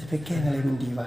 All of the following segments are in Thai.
จะไปแก้อะไรมันดีวะ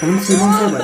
ยวเดี๋ยวมันซื้อห้องเสื้อแบบ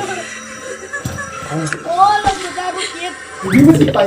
เอาโอ้เราจะได้บุกิดวิ่งสิไป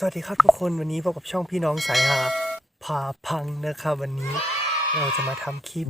สวัสดีครับทุกคนวันนี้พบกับช่องพี่น้องสายหาพาพังนะครับวันนี้ เราจะมาทำคลิป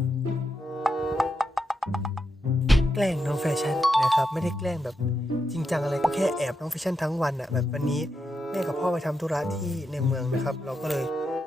แกล้งน้องแฟชั่นนะครับ ไม่ได้แกล้งแบบจริงจังอะไรก็แค่แอบน้องแฟชั่นทั้งวันอะแบบวันนี้แม่กับพ่อไปทำธุระที่ในเมืองนะครับ เราก็เลย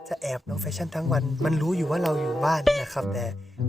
จะแอบน้องแฟชั่นทั้งวัน มันรู้อยู่ว่าเราอยู่บ้านนะครับ แต่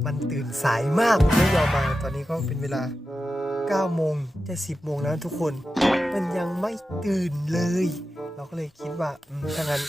มันตื่นสายมากไม่ยอมมาตอนนี้ก็เป็นเวลา9โมงจะ10โมงแล้วทุกคน มันยังไม่ตื่นเลยเราก็เลยคิดว่าถ้างั้น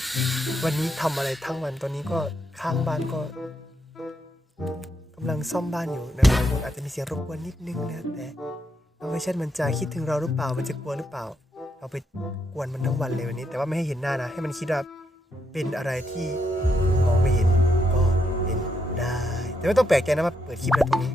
วันนี้ทำอะไรทั้งวันตอนนี้ก็ข้างบ้านก็ กำลังซ่อมบ้านอยู่นะครับอาจจะมีเสียงรบกวนนิดนึงนะแต่น้องเวชั่นมันจะคิดถึงเราหรือเปล่ามันจะกลัวหรือเปล่า เราไปกวนมันทั้งวันเลยวันนี้ แต่ว่าไม่ให้เห็นหน้านะ ให้มันคิดว่าเป็นอะไรที่มองไม่เห็นก็เป็นได้ แต่ไม่ต้องแปลกใจนะว่าเปิดคลิปแล้วตรงนี้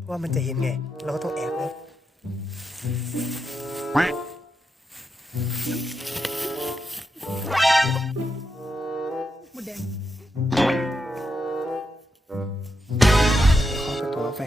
เพราะว่ามันจะเห็นไง เราก็ต้องแอบนะ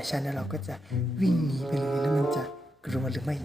ชั่นแล้วเราก็จะวิ่งหนีไปเลยแล้วมันจะกลัวหรือไม่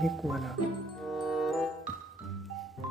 ไม่กลัวหรอก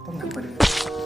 ต้องหนักกว่าเดิม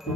ท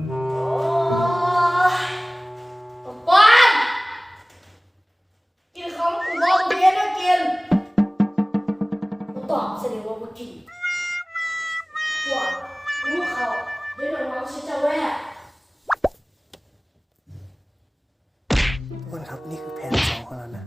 ุกคนครับนี่คือแผนสองของเรานะ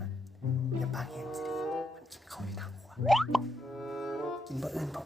อย่าปากแห้งสิดีมันกินเขาอยู่ทางหัวกินบ่เอื้อนบอก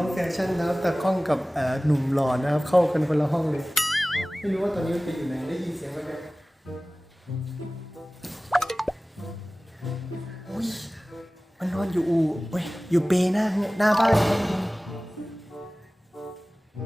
น้องแฟชั่นนะครับแต่กล้องกับเอ่อหนุ่มหล่อนะครับ เข้ากันคนละห้องเลย ไม่รู้ว่าตอนนี้มันไปอยู่ไหนได้ยินเสียงแบบแบบอุ้ยมันนอนอยู่อูเว้ยอยู่เปหน้าหน้าบ้าน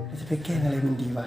เราจะไปแกล้งอะไรมันดีวะ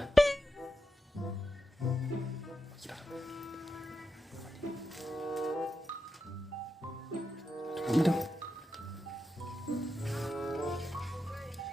ไม่ต้อง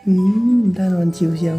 อืมถ้านอนชิวเชียว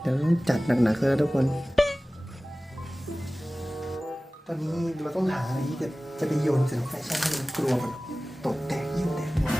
เดี๋ยวต้องจัดหนักๆเลยนะทุกคน ตอนนี้เราต้องหาอะไรที่จะจะไปโยนเสริมแฟชั่นให้มันกลัวแบบตกแตกยิ่งแตกหมด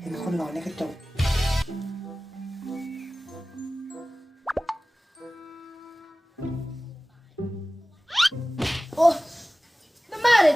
เห็นคนรอในกระจก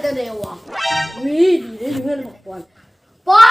จะเร็วอะวิดีได้อยู่เพื่อนบอกก่อนฟอ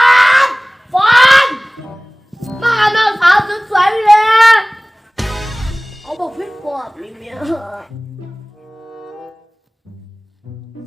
นฟอนมาหาน้องสาวสวยๆเลยเอาบอกพี่ปอบเลยเนี่ย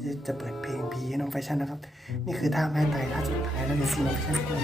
จะจะเปิดเพลงพีให้น้องแฟชั่นนะครับ นี่คือท่าแม่ไตท่าสุดท้ายแล้วในซีน้องแฟชั่นทุกคน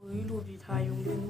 อุ้ยรูปดีไทยยงยืน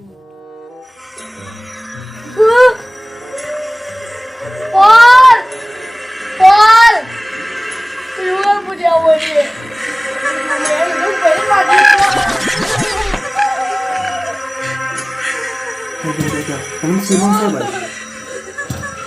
ซีมอนเซอร์เหรอ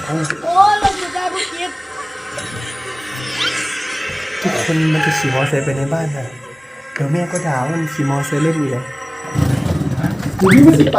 เอาโอ้เราอยู่ได้เมื่อกี้ทุกคนมันจะขี่มอเตอร์ไซค์ไปในบ้านนะเดี๋ยวแม่ก็ด่าว่ามันขี่มอเตอร์ไซค์เล่นอยู่เลยอยู่นี่มันสิไป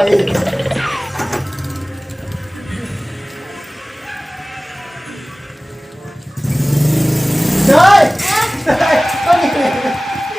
เฮ้ยต้องยังไง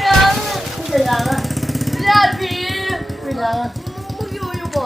ยังไม่ยังนะญาติพี่ไม่ยังนะมึงอยู่อยู่บ่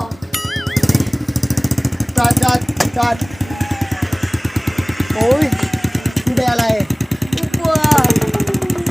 จอดจอดจอดโอ้ยมึงเป็นอะไรกูกลัว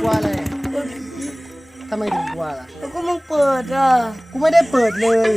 กลัวอะไรทำไมถึงกลัวล่ะแล้วก็มึงเปิดอะกูไม่ได้เปิดเลย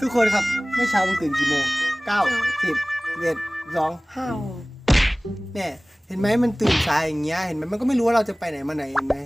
ทุกคนครับเมื่อเช้ามึงตื่นกี่โมงเก้าสิบเอ็ดสองห้าเนี่ยเห็นไหมมันตื่นสายอย่างเงี้ยเห็นไหมมันก็ไม่รู้ว่าเราจะไปไหนมาไหนเห็นไหม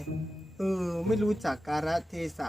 เออไม่รู้จักการะเทศะ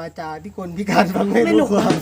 วาจาพิกลพิการฟังไม่รู้ความ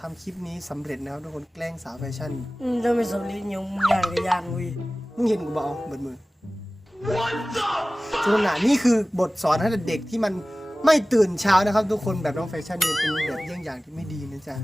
ทำคลิปนี้สำเร็จนะครับทุกคนแกล้งสาวแฟชั่นอืมถ้าไม่สำเร็จยังมึงยานกับยานเว้ยมึงเห็นกูบอกเบิดมือจุลนานี่คือบทสอนให้เด็กที่มันไม่ตื่นเช้านะครับ ทุกคนแบบน้องแฟชั่นเนี่ยเป็นแบบเยี่ยงอย่างที่ไม่ดีนะจ๊ะ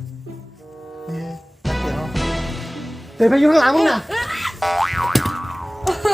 นี่ตัดเดี๋ยวเดินไปอยู่ข้างหลังมึงนะ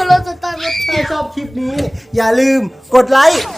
เราจะตามมาถ้าชอบคลิปนี้ อย่าลืมกดไลค์กด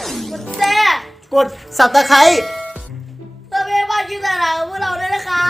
แซ่ กดสับตะไคร้เพื่อไม่ให้พลาดคลิปต่างๆของพวกเราด้วยนะคะ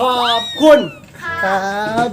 ขอบคุณค่ะ ครับ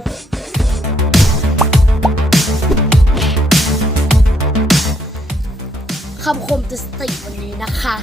คำคมจะสติวันนี้นะคะ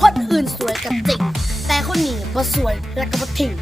คนอื่นสวยกับจริงแต่คนนี้บ่สวยและก็บ่ทิ้ง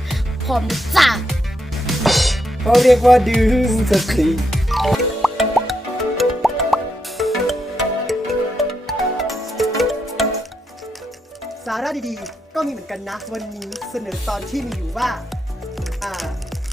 พร้อมนะจ้า เขาเรียกว่าดึงสติาระดีๆ ก็มีเหมือนกันนะ วันนี้เสนอตอนที่มีอยู่ว่า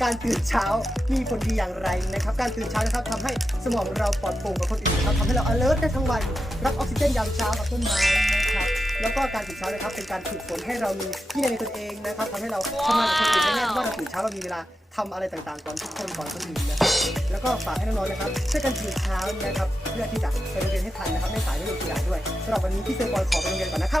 การตื่นเช้ามีผลดีอย่างไรนะครับ การตื่นเช้านะครับทำให้สมองเราปลอดโปร่งกว่าคนอื่นครับทำให้เรา alert ได้ทั้งวัน รับออกซิเจนยามเช้ากับต้นไม้นะครับ แล้วก็การตื่นเช้านะครับเป็นการฝึกฝนให้เรามีวินัยในตนเองนะครับทำให้เราทำงานกับคนอื่นได้ง่ายเพราะว่าเราตื่นเช้าเรามีเวลาทำอะไรต่างๆก่อนทุกคนก่อนคนอื่นนะครับแล้วก็ฝากให้น้องๆนะครับช่วยกันตื่นเช้านะครับเพื่อที่จะไปโรงเรียนให้ทันนะครับไม่สายไม่ลงกีฬาด้วยสำหรับวันนี้พี่เซอร์บอลขอไปโรงเรียนก่อนนะครั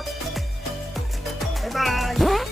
บ Bye.